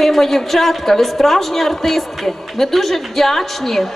дякуємо, дівчатка. Ви справжні артистки. Ми дуже вдячні.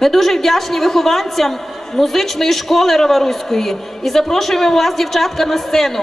Ми дуже вдячні вихованцям музичної школи Раваруської. І запрошуємо вас, дівчатка, на сцену.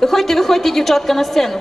Виходьте, виходьте, дівчатка, на сцену.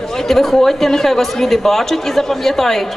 Виходьте, виходьте, нехай вас люди бачать і запам'ятають.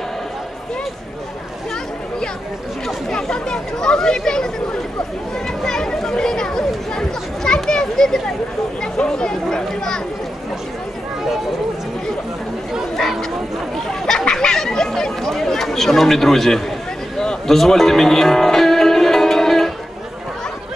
Шановні друзі, дозвольте мені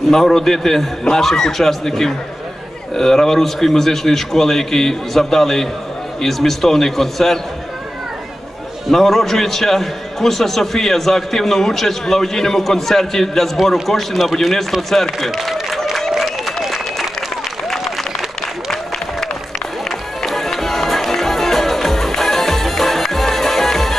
нагородити наших учасників е, Раваруської музичної школи, які завдали і змістовний концерт. Нагороджується Куса Софія за активну участь в благодійному концерті для збору коштів на будівництво церкви.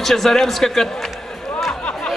Нагороджується Заремська Кат-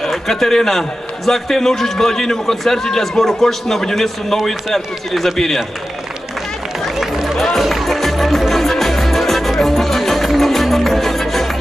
е, Катерина за активну участь в благодійному концерті для збору коштів на будівництво нової церкви селі Забір'я.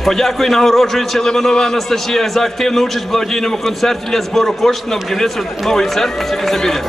Подякую нагороджується Лиманова Анастасія за активну участь в благодійному концерті для збору коштів на будівництво нової церкви в селі Забір'я.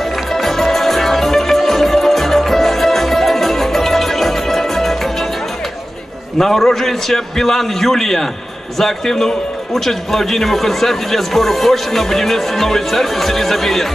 Нагороджується Білан Юлія за активну участь в благодійному концерті для збору коштів на будівництво нової церкви в селі Забір'я.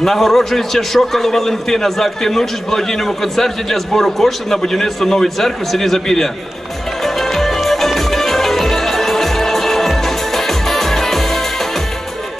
Нагороджується Шоколо Валентина за активну участь в благодійному концерті для збору коштів на будівництво нової церкви в селі Забір'я.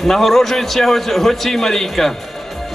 Нагороджується Гоцій Марійка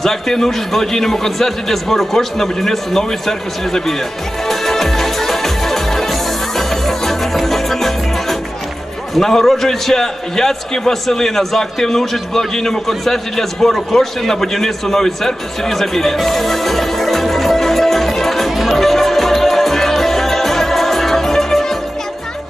за активну участь в благодійному концерті для збору коштів на будівництво нової церкви в. Нагороджується Яцький Василина за активну участь в благодійному концерті для збору коштів на будівництво нової церкви в селі Забір'я.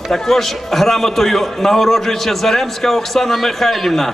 Також грамотою нагороджується Заремська Оксана Михайлівна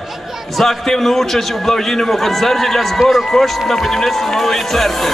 за активну участь у благодійному концерті для збору коштів на будівництво нової церкви.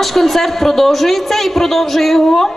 Наш концерт продовжується і продовжує його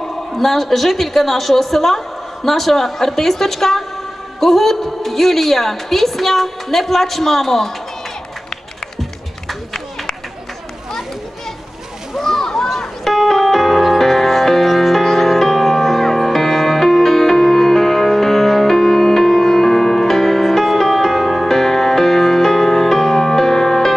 жителька нашого села, наша артисточка Когут Юлія. Пісня Не плач, мамо.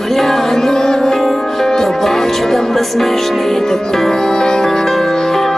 Погляну, то бачу там безмежне тепло,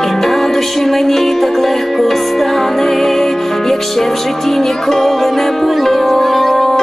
і на душі мені так легко стане, як ще в житті ніколи не було.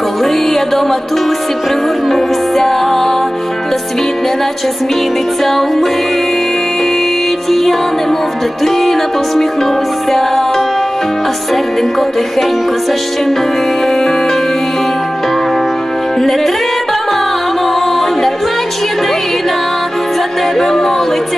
Коли я до матусі пригорнуся, то світ неначе зміниться вмить. Я немов дитина посміхнуся, а серденько тихенько защемить. Не треба,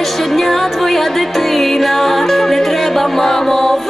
щодня твоя дитина. Не треба, мамо,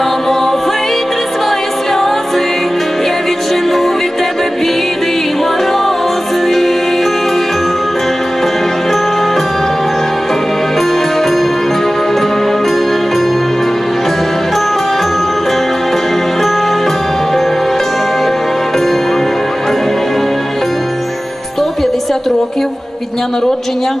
від дня народження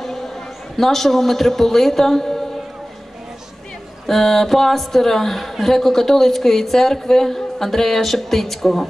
нашого митрополита, е, пастора греко-католицької церкви Андрея Шептицького.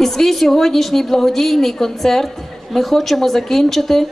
І свій сьогоднішній благодійний концерт ми хочемо закінчити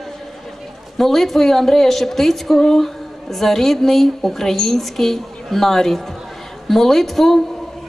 молитвою Андрея Шептицького за рідний український нарід. Молитву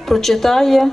прочитає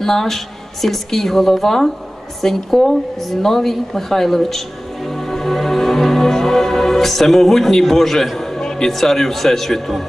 наш сільський голова Сенько Зіновій Михайлович. Всемогутній Боже і Царю Всесвіту,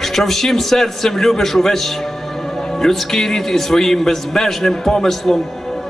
що всім серцем любиш увесь людський рід і своїм безмежним помислом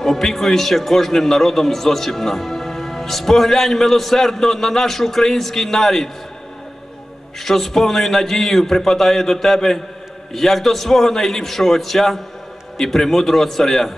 опікуєшся кожним народом зосібна. Споглянь милосердно на наш український нарід, що з повною надією припадає до тебе, як до свого найліпшого Отця і премудрого царя.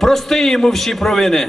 Прости йому всі провини,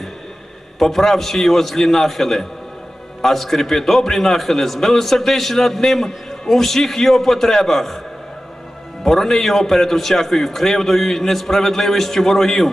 поправши його злі нахили а скрипи добрі нахили, змилосердишся над ним у всіх його потребах. Борони його перед усякою кривдою і несправедливістю ворогів,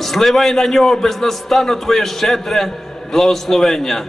зливай на нього безнастанно Твоє щедре благословення.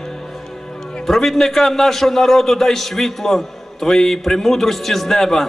Провідникам нашого народу дай світло Твоєї премудрості з неба,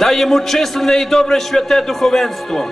дай йому численне і добре святе духовенство,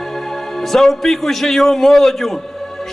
заопікуйся його молоддю,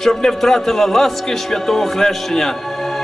щоб не втратила ласки святого хрещення,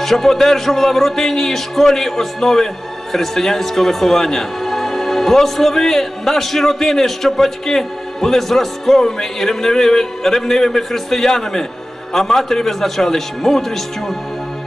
щоб одержувала в родині і школі основи християнського виховання. Благослови наші родини, щоб батьки були зразковими і ревнивими християнами, а матері визначались мудрістю,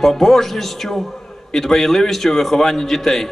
побожністю і дбайливістю у вихованні дітей.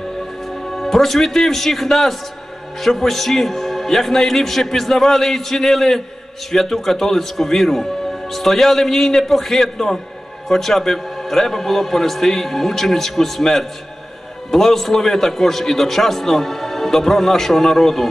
Просвіти всіх нас, щоб усі якнайліпше пізнавали і цінили святу католицьку віру, стояли в ній непохитно, хоча б треба було понести й мученицьку смерть. Благослови також і дочасно добро нашого народу.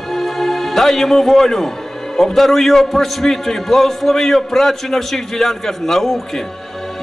Дай йому волю, обдаруй його просвітою, благослови його працю на всіх ділянках науки,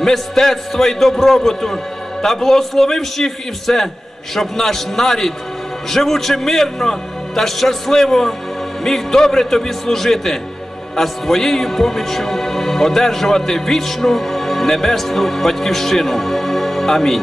мистецтва і добробуту, та благослови всіх і все, щоб наш нарід, живучи мирно та щасливо, міг добре тобі служити, а з твоєю поміччю одержувати вічну небесну батьківщину. Амінь.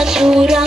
крила